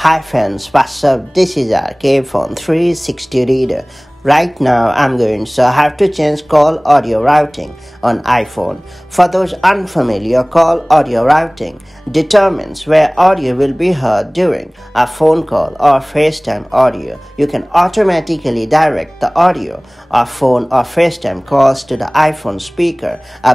Hi friends, what's up? This is RK from 360 Reader. Right now I'm going to have to change call audio routing on iPhone. For those unfamiliar, call audio routing determines where audio will be heard during a phone call or FaceTime audio. You can automatically direct the audio of phone or FaceTime calls to the iPhone speaker, a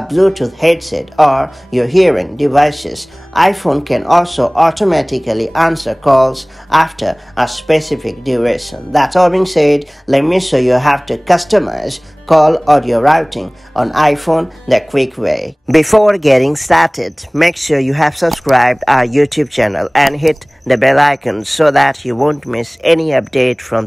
Bluetooth headset or your hearing devices. iPhone can also automatically answer calls after a specific duration. That's all being said, let me show so you have to customize call audio routing on iPhone the quick way. Before getting started, make sure you have subscribed our YouTube channel and hit the bell icon so that you won't miss any update from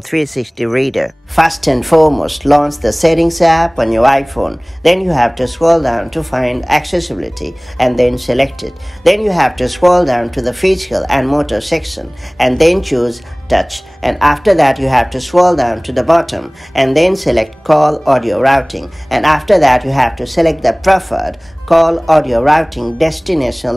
360 Reader. First and foremost, launch the Settings app on your iPhone. Then you have to scroll down to find Accessibility and then select it. Then you have to scroll down to the Physical and Motor section and then choose Touch. And after that, you have to scroll down to the bottom and then select Call Audio Routing. And after that, you have to select the preferred call audio routing destination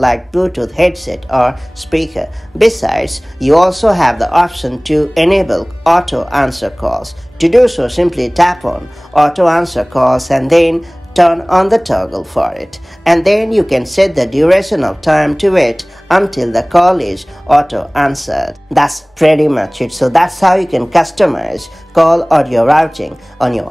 like Bluetooth headset or speaker. Besides, you also have the option to enable auto answer calls. To do so, simply tap on auto answer calls and then turn on the toggle for it and then you can set the duration of time to wait until the call is auto answered. That's pretty much it. So that's how you can customize call audio routing on your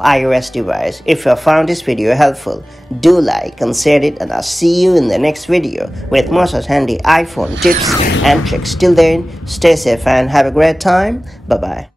iOS device. If you found this video helpful, do like and share it and I'll see you in the next video with more such handy iPhone tips and tricks. Till then, stay safe and have a great time. Bye bye.